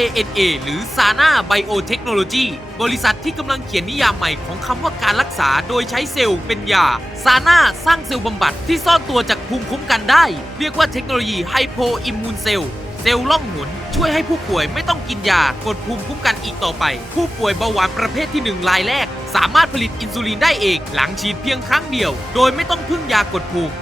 ANA หรือ Sana Biotechnology บริษัทที่กำลังเขียนนิยามใหม่ของคำว่าการรักษาโดยใช้เซลล์เป็นยา Sana สร้างเซลล์บำบัดที่ซ่อนตัวจากภูมิคุ้มกันได้ เรียกว่าเทคโนโลยีไฮโปอิมมูนเซลล์เซลล์ล่องหนช่วยให้ผู้ป่วยไม่ต้องกินยากดภูมิคุ้มกันอีกต่อไป ผู้ป่วยเบาหวานประเภทที่ 1 รายแรก สามารถผลิตอินซูลินได้เอง หลังฉีดเพียงครั้งเดียว โดยไม่ต้องพึ่งยากดภูมิ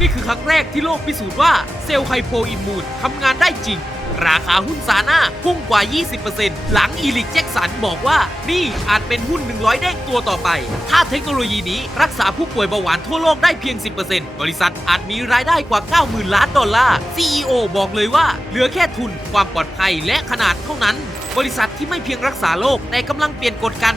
นี่คือครั้งแรกที่โลกพิสูจน์ว่าเซลล์ไฮโ o อิมมูนทำงานได้จริง ราคาหุ้นซาน่าพุ่งกว่า 20%หลังอีลิกแจ็คสันบอกว่า นี่อาจเป็นหุ้น 100 เด้งตัวต่อไป ถ้าเทคโนโลยีนี้รักษาผู้ป่วยเบาหวานทั่วโลกได้เพียง 10%บริษัทอาจมีรายได้กว่า 90,000 ล้านดอลลาร์ CEO บอกเลยว่า เหลือแค่ทุนความปลอดภัยและขนาดเท่านั้น บริษัทที่ไม่เพียงรักษาโรคแต่กำลังเปลี่ยนกฎการ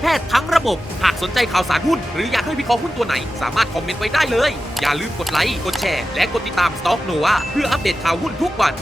แพทย์ทั้งระบบหากสนใจข่าวสารหุ้น หรืออยากให้วิเคราะห์หุ้นตัวไหน สามารถคอมเมนต์ไว้ได้เลย อย่าลืมกดไลค์ กดแชร์ และกดติดตาม Stock Nova เพื่ออัปเดตข่าวหุ้นทุกวัน